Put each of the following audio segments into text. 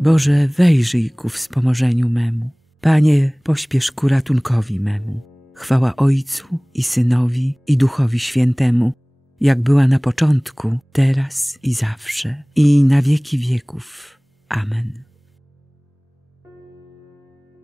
Boże, wejrzyj ku wspomożeniu memu. Panie, pośpiesz ku ratunkowi memu. Chwała Ojcu i Synowi i Duchowi Świętemu, jak była na początku, teraz i zawsze, i na wieki wieków. Amen.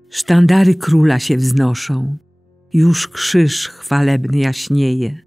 Sztandary króla się wznoszą, już krzyż chwalebny jaśnieje,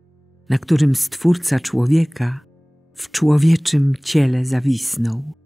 na którym Stwórca człowieka w człowieczym ciele zawisnął.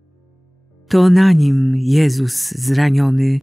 To na nim Jezus zraniony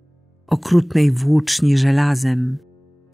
okrutnej włóczni żelazem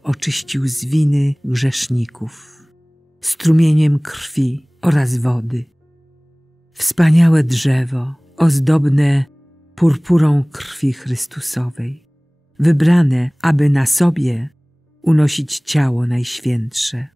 oczyścił z winy grzeszników, strumieniem krwi oraz wody. Wspaniałe drzewo, ozdobne purpurą krwi Chrystusowej, wybrane, aby na sobie unosić ciało najświętsze.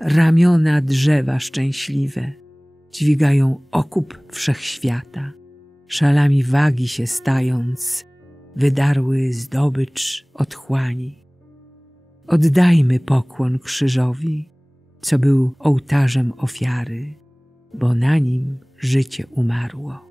Ramiona drzewa szczęśliwe dźwigają okup wszechświata, szalami wagi się stając, wydarły zdobycz otchłani. Oddajmy pokłon krzyżowi, co był ołtarzem ofiary, bo na nim życie umarło,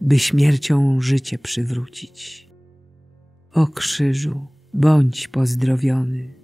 by śmiercią życie przywrócić. O krzyżu, bądź pozdrowiony,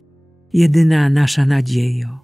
jedyna nasza nadziejo,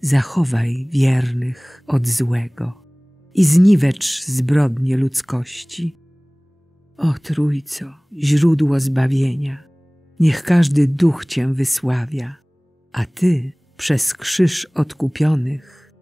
zachowaj wiernych od złego i zniwecz zbrodnie ludzkości. O Trójco, źródło zbawienia, niech każdy duch Cię wysławia, a Ty przez krzyż odkupionych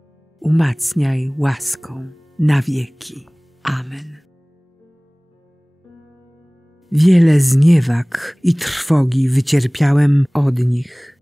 umacniaj łaską na wieki. Amen. Wiele zniewag i trwogi wycierpiałem od nich,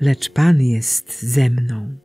lecz Pan jest ze mną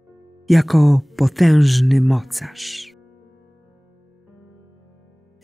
jako potężny mocarz.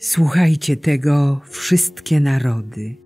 Słuchajcie tego wszystkie narody,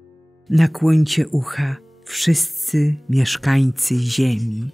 nakłońcie ucha wszyscy mieszkańcy ziemi,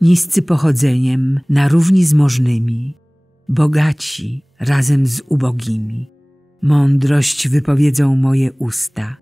niscy pochodzeniem na równi z możnymi, bogaci razem z ubogimi. Mądrość wypowiedzą moje usta,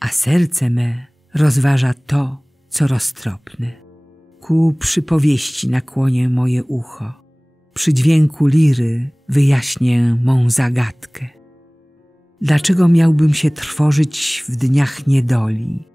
a serce me rozważa to, co roztropne. Ku przypowieści nakłonię moje ucho, przy dźwięku liry wyjaśnię mą zagadkę. Dlaczego miałbym się trwożyć w dniach niedoli,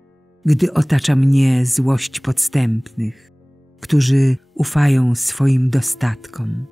gdy otacza mnie złość podstępnych, którzy ufają swoim dostatkom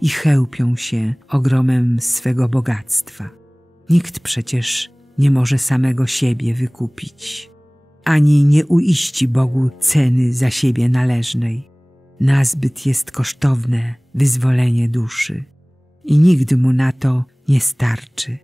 i chełpią się ogromem swego bogactwa? Nikt przecież nie może samego siebie wykupić, ani nie uiści Bogu ceny za siebie należnej. Nazbyt jest kosztowne wyzwolenie duszy i nigdy mu na to nie starczy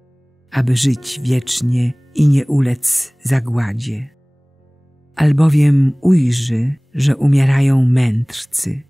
aby żyć wiecznie i nie ulec zagładzie. Albowiem ujrzy, że umierają mędrcy,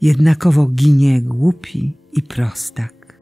jednakowo ginie głupi i prostak,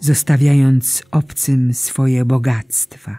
zostawiając obcym swoje bogactwa.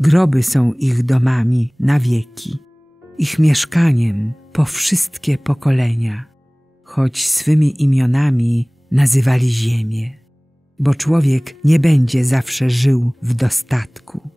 Groby są ich domami na wieki, ich mieszkaniem po wszystkie pokolenia, choć swymi imionami nazywali ziemię bo człowiek nie będzie zawsze żył w dostatku.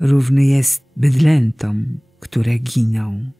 Równy jest bydlętom, które giną.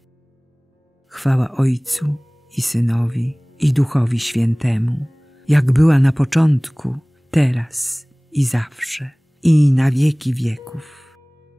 Chwała Ojcu i Synowi i Duchowi Świętemu, jak była na początku, teraz i zawsze, i na wieki wieków.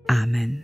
Amen.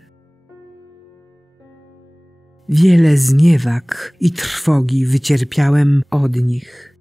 Wiele zniewag i trwogi wycierpiałem od nich,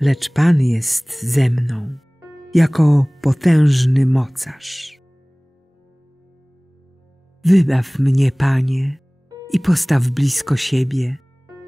lecz Pan jest ze mną jako potężny mocarz. Wybaw mnie, Panie, i postaw blisko siebie,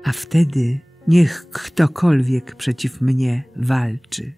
a wtedy niech ktokolwiek przeciw mnie walczy.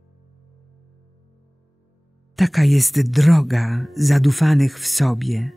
Taka jest droga zadufanych w sobie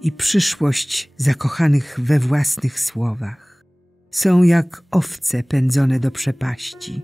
i przyszłość zakochanych we własnych słowach. Są jak owce pędzone do przepaści.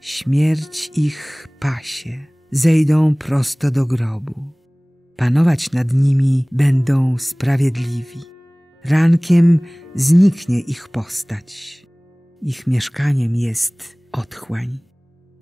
Śmierć ich pasie zejdą prosto do grobu. Panować nad nimi będą sprawiedliwi. Rankiem zniknie ich postać. Ich mieszkaniem jest otchłań.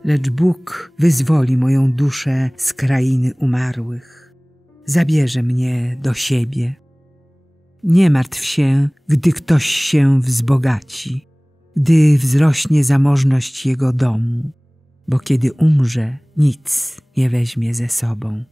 Lecz Bóg wyzwoli moją duszę z krainy umarłych. Zabierze mnie do siebie. Nie martw się, gdy ktoś się wzbogaci, gdy wzrośnie zamożność jego domu bo kiedy umrze, nic nie weźmie ze sobą,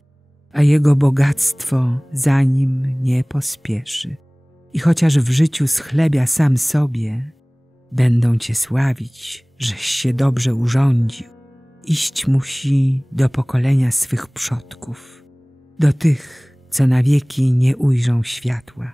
a jego bogactwo za nim nie pospieszy. I chociaż w życiu schlebia sam sobie, będą cię sławić, żeś się dobrze urządził. Iść musi do pokolenia swych przodków, do tych, co na wieki nie ujrzą światła.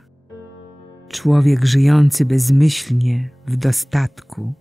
Człowiek żyjący bezmyślnie w dostatku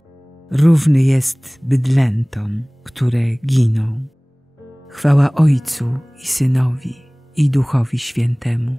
równy jest bydlętom, które giną. Chwała Ojcu i Synowi i Duchowi Świętemu,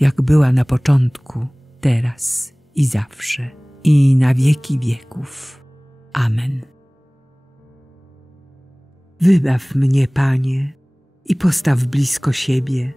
jak była na początku, teraz i zawsze, i na wieki wieków. Amen. Wybaw mnie, Panie, i postaw blisko siebie,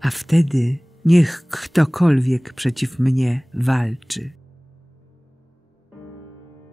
a wtedy niech ktokolwiek przeciw mnie walczy.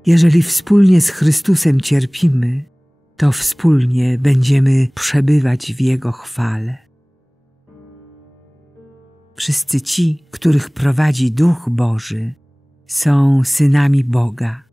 Jeżeli wspólnie z Chrystusem cierpimy, to wspólnie będziemy przebywać w Jego chwale. Wszyscy ci, których prowadzi Duch Boży, są synami Boga.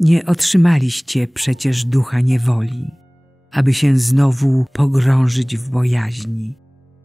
Nie otrzymaliście przecież ducha niewoli, aby się znowu pogrążyć w bojaźni,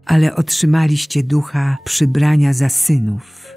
ale otrzymaliście ducha przybrania za synów,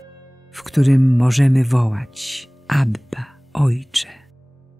w którym możemy wołać Abba, Ojcze.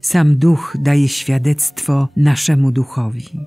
Sam Duch daje świadectwo naszemu duchowi,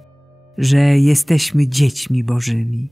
że jesteśmy dziećmi Bożymi.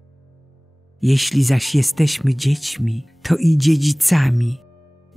Jeśli zaś jesteśmy dziećmi, to i dziedzicami,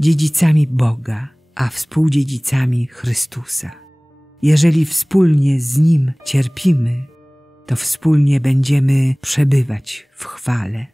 dziedzicami Boga, a współdziedzicami Chrystusa. Jeżeli wspólnie z Nim cierpimy, to wspólnie będziemy przebywać w chwale.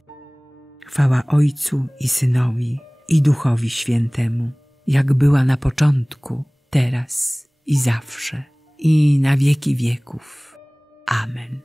Chwała Ojcu i Synowi i Duchowi Świętemu, jak była na początku, teraz i zawsze, i na wieki wieków. Amen.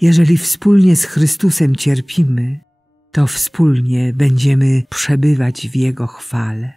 Jeżeli wspólnie z Chrystusem cierpimy, to wspólnie będziemy przebywać w Jego chwale.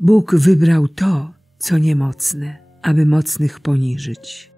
Bóg wybrał to, co niemocne, aby mocnych poniżyć,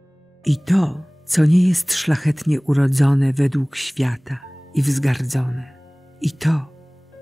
i to, co nie jest szlachetnie urodzone według świata i wzgardzone, i to,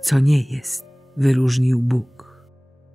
co nie jest, wyróżnił Bóg,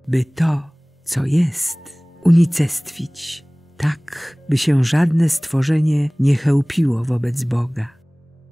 by to, co jest, unicestwić, tak, by się żadne stworzenie nie chełpiło wobec Boga.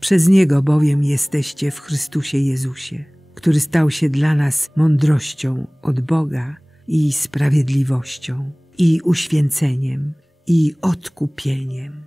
Przez Niego bowiem jesteście w Chrystusie Jezusie, który stał się dla nas mądrością od Boga i sprawiedliwością, i uświęceniem, i odkupieniem.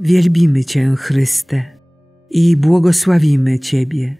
Wielbimy Cię, Chryste, i błogosławimy Ciebie.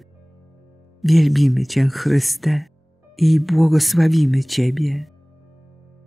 Wielbimy Cię, Chryste, i błogosławimy Ciebie,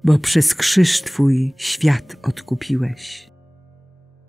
bo przez krzyż Twój świat odkupiłeś.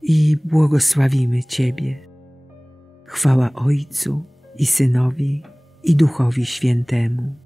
I błogosławimy Ciebie. Chwała Ojcu i Synowi i Duchowi Świętemu.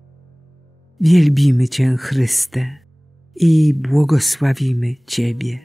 Wielbimy Cię, Chryste, i błogosławimy Ciebie.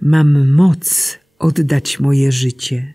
Mam moc oddać moje życie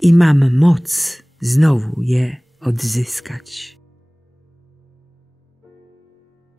i mam moc znowu je odzyskać.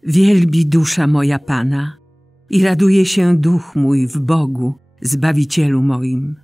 Wielbi dusza moja Pana i raduje się duch mój w Bogu, Zbawicielu moim,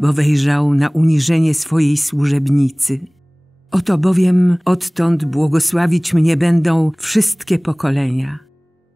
bo wejrzał na uniżenie swojej służebnicy. Oto bowiem odtąd błogosławić mnie będą wszystkie pokolenia,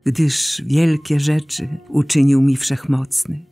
gdyż wielkie rzeczy uczynił mi wszechmocny,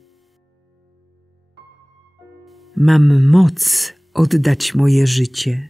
Mam moc oddać moje życie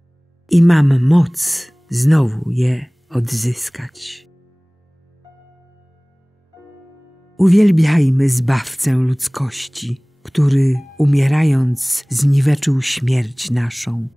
i mam moc znowu je odzyskać. Uwielbiajmy Zbawcę ludzkości który umierając zniweczył śmierć naszą,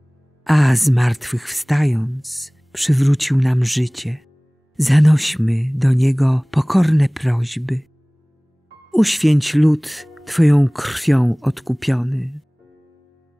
a zmartwychwstając przywrócił nam życie. Zanośmy do Niego pokorne prośby. Uświęć lud Twoją krwią odkupiony.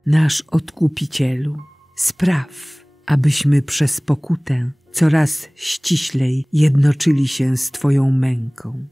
Nasz Odkupicielu, spraw, abyśmy przez pokutę coraz ściślej jednoczyli się z Twoją męką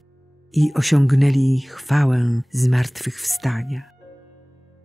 i osiągnęli chwałę zmartwychwstania.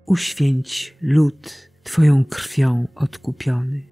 Uświęć lud Twoją krwią odkupiony.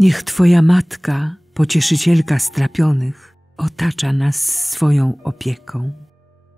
Niech Twoja Matka, pocieszycielka strapionych, otacza nas swoją opieką,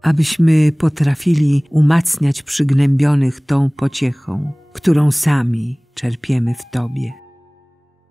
abyśmy potrafili umacniać przygnębionych tą pociechą, którą sami czerpiemy w Tobie.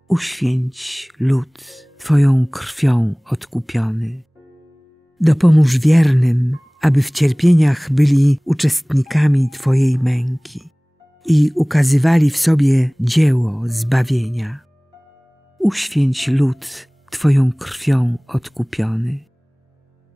Uświęć lud Twoją krwią odkupiony. Dopomóż wiernym, aby w cierpieniach byli uczestnikami Twojej męki i ukazywali w sobie dzieło zbawienia. Uświęć lud Twoją krwią odkupiony.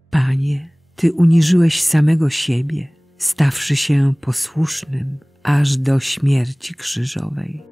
Panie, Ty uniżyłeś samego siebie, stawszy się posłusznym aż do śmierci krzyżowej.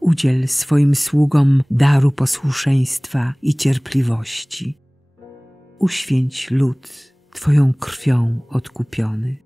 Udziel swoim sługom daru posłuszeństwa i cierpliwości. Uświęć lud Twoją krwią odkupiony.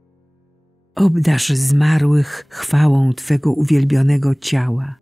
Obdasz zmarłych chwałą Twego uwielbionego ciała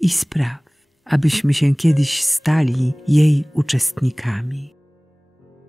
i spraw, abyśmy się kiedyś stali jej uczestnikami.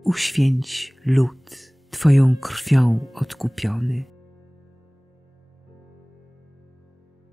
Uświęć lud Twoją krwią odkupiony.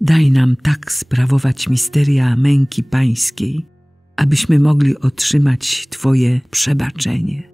daj nam tak sprawować misteria męki pańskiej, abyśmy mogli otrzymać Twoje przebaczenie.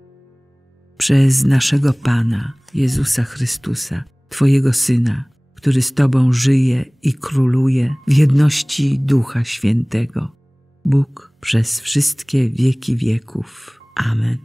Przez naszego Pana, Jezusa Chrystusa, Twojego Syna, który z Tobą żyje i króluje w jedności Ducha Świętego. Bóg przez wszystkie wieki wieków. Amen.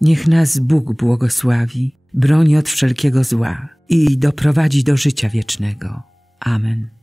Niech nas Bóg błogosławi, broni od wszelkiego zła i doprowadzi do życia wiecznego. Amen.